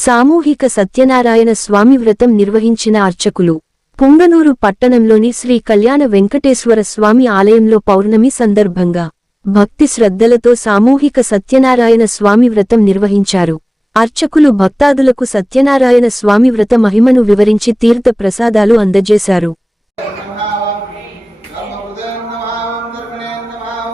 సామూహిక సత్యనారాయణ స్వామి వ్రతం నిర్వహించిన అర్చకులు పుంగనూరు పట్టణంలోని శ్రీ కళ్యాణ వెంకటేశ్వర స్వామి ఆలయంలో పౌర్ణమి సందర్భంగా భక్తి శ్రద్ధలతో సామూహిక సత్యనారాయణ స్వామి వ్రతం నిర్వహించారు అర్చకులు భక్తాదులకు సత్యనారాయణ స్వామి వ్రత మహిమను వివరించి తీర్థ ప్రసాదాలు అందజేశారు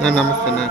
ना नमस्ते ना।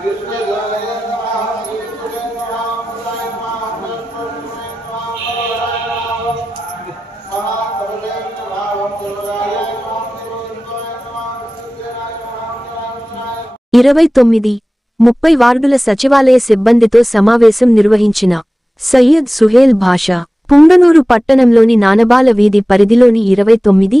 ఇరవై తొమ్మిది ముప్పై వార్డుల సచివాలయ సిబ్బందితో సమావేశం నిర్వహించిన సయ్యద్ సుహేల్ భాష పుంగనూరు పట్టణంలోని నానబాల వీధి పరిధిలోని ఇరవై తొమ్మిది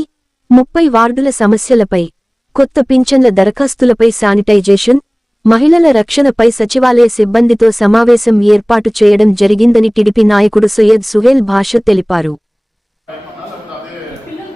ముప్పై వార్డుల సమస్యలపై కొత్త పింఛన్ల దరఖాస్తులపై శానిటైజేషన్ మహిళల రక్షణపై సచివాలయ సిబ్బందితో సమావేశం ఏర్పాటు చేయడం జరిగిందని టిడిపి నాయకుడు సయ్యద్ సుహేల్ భాష తెలిపారు. పిల్లలు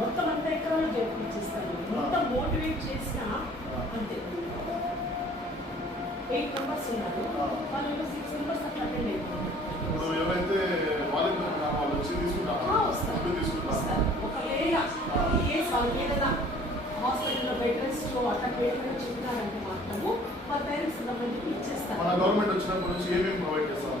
చెప్పినారంటే మాత్రము వాళ్ళ పేరెంట్స్ ఉన్నప్పటికీ ఇచ్చేస్తారు. మన గవర్నమెంట్ వచ్చినప్పటి నుంచి ఏమేమి ప్రొవైడ్ చేస్తాం?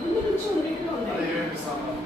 ముందు నుంచి ఉండేటివి అదే ఉన్నాయి.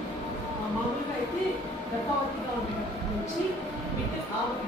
మామూలుగా అయితే గర్భవతిగా ఉన్నప్పటి నుంచి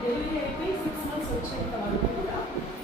డెలివరీ అయిపోయి సిక్స్ మంత్స్ వచ్చేంత వరకు కూడా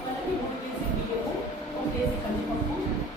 వాళ్ళకి మూడు కేజీ బియ్యము ఒక కేజీ కందిపప్పు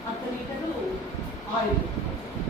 అర్ధ లీటరు ఆయిల్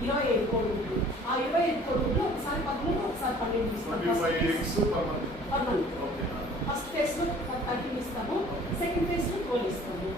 ఇరవై ఐదు కోడుగుడ్లు. ఆ ఇరవై ఐదు కోడుగుడ్లు ఒకసారి పదమూడు ఒకసారి పన్నెండు twenty five eggs per month ఇస్తాం ఓకే ఫస్ట్ ఫేజ్లో థర్టీన్ ఇస్తాము. సెకండ్ ఫేజ్లో ట్వెల్వ్ ఇస్తాము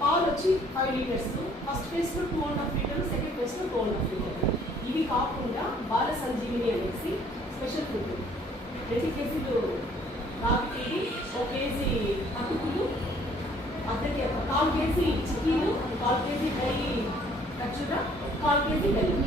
పాలు వచ్చి ఫైవ్ లీటర్స్ ఫస్ట్ ఫేజ్లో two and half litre second ఫేజ్లో టూ అండ్ హాఫ్ లీటర్ ఇవి కాకుండా బాల సంజీవిని అనేసి స్పెషల్ ఫుడ్ రెండు కేజీలు రాగి పిండి ఒక కేజీ అటుకులు అర్ధ కే- కాల్ కేజీ చిక్కీలు కాల్ కేజీ డ్రై ఖర్జూర కాల్ కేజీ బెల్లం.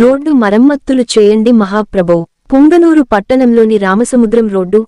రోడ్డు మరమ్మత్తులు చేయండి మహాప్రభో. పుంగనూరు పట్టణంలోని రామసముద్రం రోడ్డు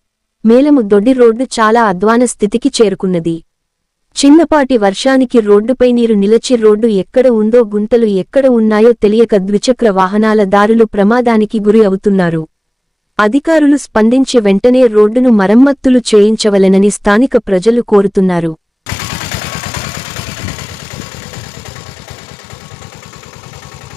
మేలము దొడ్డి రోడ్డు చాలా అధ్వాన స్థితికి చేరుకున్నది. చిన్నపాటి వర్షానికి రోడ్డుపై నీరు నిలచి రోడ్డు ఎక్కడ ఉందో గుంతలు ఎక్కడ ఉన్నాయో తెలియక ద్విచక్ర వాహనాల దారులు ప్రమాదానికి గురి అవుతున్నారు. అధికారులు స్పందించి వెంటనే రోడ్డును మరమ్మత్తులు చేయించవలెనని స్థానిక ప్రజలు కోరుతున్నారు.